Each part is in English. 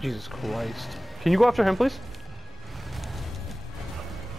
Jesus Christ. Can you go after him, please?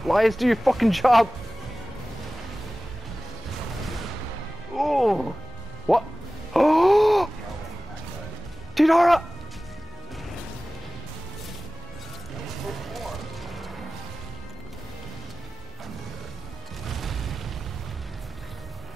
Lias, do your fucking job! Oh! What? Oh! Tidara!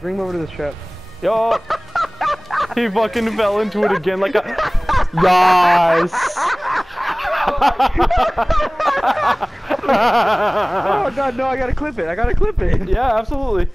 Bring him over to this trap. Yo! he fucking fell into it again like a. Yes! Oh god, no, I gotta clip it. I gotta clip it. yeah, absolutely.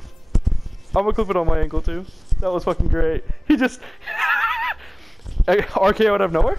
I'm gonna clip it on my ankle too. That was fucking great. He just RKO out of nowhere?